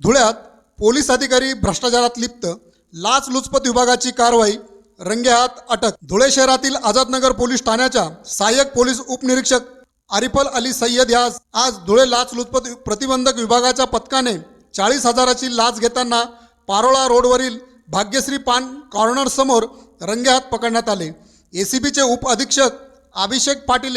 धुळ्यात पोलीस अधिकारी भ्रष्टाचारात लिप्त लाचलुचपत विभागाची कारवाई रंगेहात अटक. धुळे शहरातील आझादनगर पोलीस ठाण्याच्या सहाय्यक पोलीस उपनिरीक्षक आरिफल अली सय्यद यास आज धुळे लाचलुचपत प्रतिबंधक विभागाच्या पथकाने चाळीस हजाराची लाच घेताना पारोळा रोडवरील भाग्यश्री पान कॉर्नर समोर रंगेहात पकडण्यात आले. एसीबीचे उप अधीक्षक अभिषेक पाटील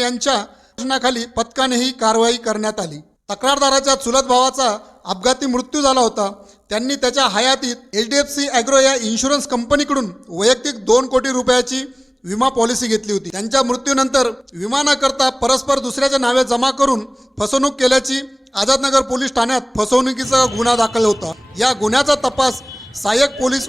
यांच्या सूचनाखाली पथकाने ही कारवाई करण्यात आली. तक्रारदाराच्या चुलत भावाचा अपघाती मृत्यू झाला होता. त्यांनी त्याच्या हयातीत H D F C agro या इन्शुरन्स कंपनीकडून वैयक्तिक दोन कोटी रुपयाची विमा पॉलिसी घेतली होती. त्यांच्या मृत्यूनंतर विमा न करता परस्पर दुसऱ्याच्या नावे जमा करून फसवणूक केल्याची आझादनगर पोलीस ठाण्यात फसवणुकीचा गुन्हा दाखल होता. या गुन्ह्याचा तपास सहाय्यक पोलीस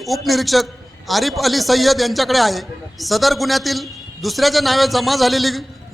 उपनिरीक्षक आरिफ अली सय्यद यांच्याकडे आहे. सदर गुन्ह्यातील दुसऱ्याच्या नावे जमा झालेली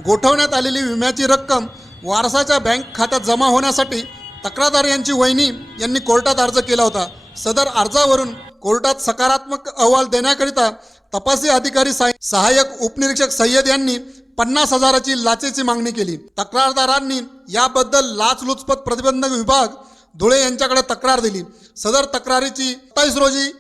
गोठवण्यात आलेली विम्याची रक्कम वारसाच्या बँक खात्यात जमा होण्यासाठी तक्रारदार यांची वहिनी यांनी कोर्टात अर्ज केला होता. सदर अर्जावरून कोर्टात सकारात्मक अहवाल देण्याकरिता तपासी अधिकारी सहाय्यक उपनिरीक्षक सय्यद यांनी पन्नास हजाराची लाचेची मागणी केली. तक्रारदारांनी याबद्दल लाचलुचपत प्रतिबंधक विभाग धुळे यांच्याकडे तक्रार दिली. सदर तक्रारीची सत्तावीस रोजी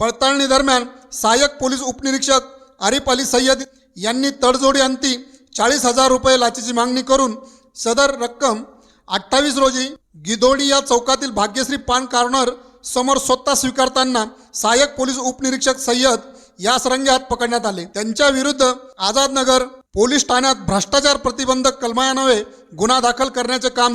पडताळणी दरम्यान सहाय्यक पोलीस उपनिरीक्षक आरिफ अली सय्यद यांनी तडजोडी अंती चाळीस हजार रुपये लाचेची मागणी करून सदर रक्कम अठ्ठावीस रोजी गिदोडी या चौकातील भाग्यश्री पान कार्नर समोर स्वतः स्वीकारताना सहाय्यक पोलीस उपनिरीक्षक सय्यद या रंगेहात पकडण्यात आले. त्यांच्या विरुद्ध आझादनगर पोलीस ठाण्यात भ्रष्टाचार प्रतिबंधक कलमायानवे गुन्हा दाखल करण्याचे काम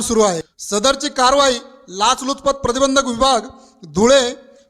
सुरू आहे. सदरची कारवाई लाचलुचपत प्रतिबंधक विभाग धुळे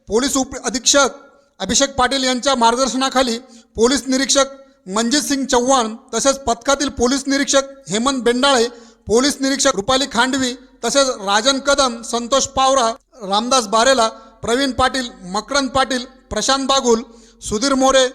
पोलीस उप अधीक्षक अभिषेक पाटील यांच्या मार्गदर्शनाखाली पोलीस निरीक्षक मनजित सिंग चव्हाण तसेच पथकातील पोलीस निरीक्षक हेमंत बेंडाळे पोलीस निरीक्षक रुपाली खांडवी तसेच राजन कदम संतोष पावरा रामदास बारेला प्रवीण पाटील मकरंद पाटील प्रशांत बागुल सुधीर मोरे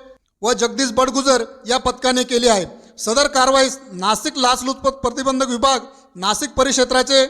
व जगदीश बडगुजर या पथकाने केली आहे. सदर कारवाईस नाशिक लाचलुचपत प्रतिबंधक विभाग नाशिक परिक्षेत्राचे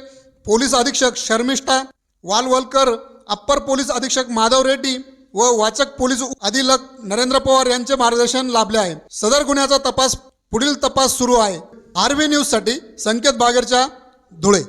पोलीस अधीक्षक शर्मिष्ठा वालवलकर अप्पर पोलीस अधीक्षक माधव रेड्डी व वाचक पोलीस अधिलक नरेंद्र पवार यांचे मार्गदर्शन लाभले आहे. सदर गुन्ह्याचा तपास पुढील तपास सुरू आहे. आर व्ही न्यूजसाठी संकेत बागेरच्या धुळे.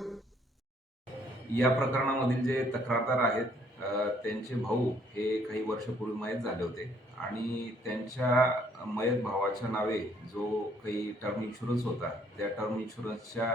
या प्रकरणामधील जे तक्रारदार आहेत त्यांचे भाऊ हे काही वर्षपूर्वी मयत झाले होते. आणि त्यांच्या मयत भावाच्या नावे जो काही टर्म इन्शुरन्स होता त्या टर्म इन्शुरन्सच्या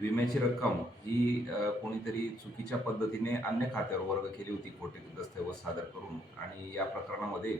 विम्याची रक्कम ही कोणीतरी चुकीच्या पद्धतीने अन्य खात्यावर वर्ग केली होती खोटे दस्तऐवज सादर करून. आणि या प्रकरणामध्ये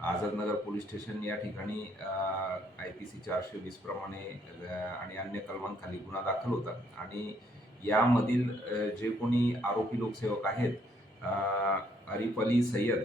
आझादनगर पोलीस स्टेशन या ठिकाणी आय पी सी चारशे वीस प्रमाणे आणि अन्य कलमांखाली गुन्हा दाखल होता. आणि यामधील जे कोणी आरोपी लोकसेवक आहेत अरिफ अली सय्यद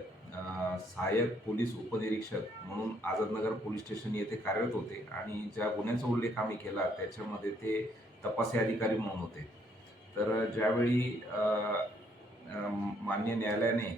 सहाय्यक पोलीस उपनिरीक्षक म्हणून आझादनगर पोलीस स्टेशन येथे कार्यरत होते आणि ज्या गुन्ह्याचा उल्लेख आम्ही केला त्याच्यामध्ये ते तपासी अधिकारी म्हणून होते. तर ज्यावेळी मान्य न्यायालयाने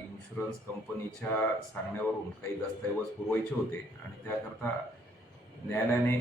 इन्शुरन्स कंपनीच्या सांगण्यावरून काही दस्तऐवज पुरवायचे होते आणि त्याकरता न्यायालयाने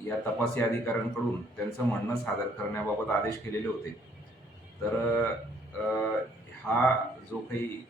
या तपासी अधिकाऱ्यांकडून त्यांचं म्हणणं सादर करण्याबाबत आदेश केलेले होते. तर हा जो काही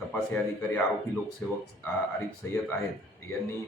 तपासी अधिकारी आरोपी लोकसेवक आरिफ सय्यद आहेत यांनी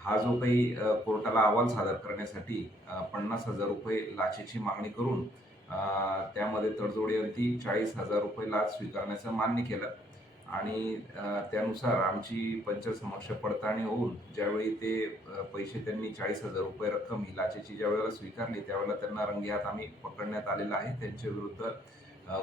हा जो काही कोर्टाला अहवाल सादर करण्यासाठी पन्नास हजार रुपये लाचेची मागणी करून त्यामध्ये तडजोडी अंती चाळीस हजार रुपये लाच स्वीकारण्याचं मान्य केलं. आणि त्यानुसार आमची पंच समक्ष पडताळणी होऊन ज्यावेळी ते पैसे त्यांनी चाळीस हजार रुपये रक्कम ही लाचेची ज्यावेळेला स्वीकारली त्यावेळेला त्यांना रंगेहात आम्ही पकडण्यात आलेला आहे. त्यांच्या विरुद्ध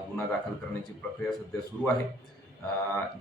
गुन्हा दाखल करण्याची प्रक्रिया सध्या सुरू आहे.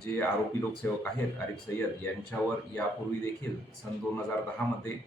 जे आरोपी लोकसेवक आहेत आरिफ सय्यद यांच्यावर यापूर्वी देखील सन दोन हजार दहामध्ये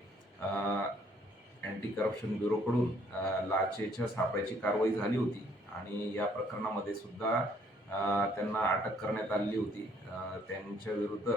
अँटी करप्शन ब्युरोकडून लाचेच्या सापळ्याची कारवाई झाली होती आणि या प्रकरणामध्ये सुद्धा त्यांना अटक करण्यात आलेली होती. त्यांच्या विरुद्ध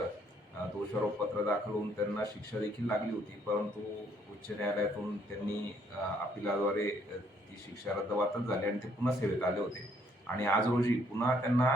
दोषारोपपत्र दाखल होऊन त्यांना शिक्षा देखील लागली होती. परंतु उच्च न्यायालयातून त्यांनी अपिलाद्वारे ती शिक्षा रद्दबातल झाली आणि ते पुन्हा सेवेत आले होते. आणि आज रोजी पुन्हा त्यांना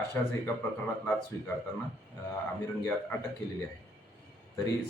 अशाच एका प्रकरणात लाच स्वीकारताना अ, आम्ही अटक केलेली आहे. तरी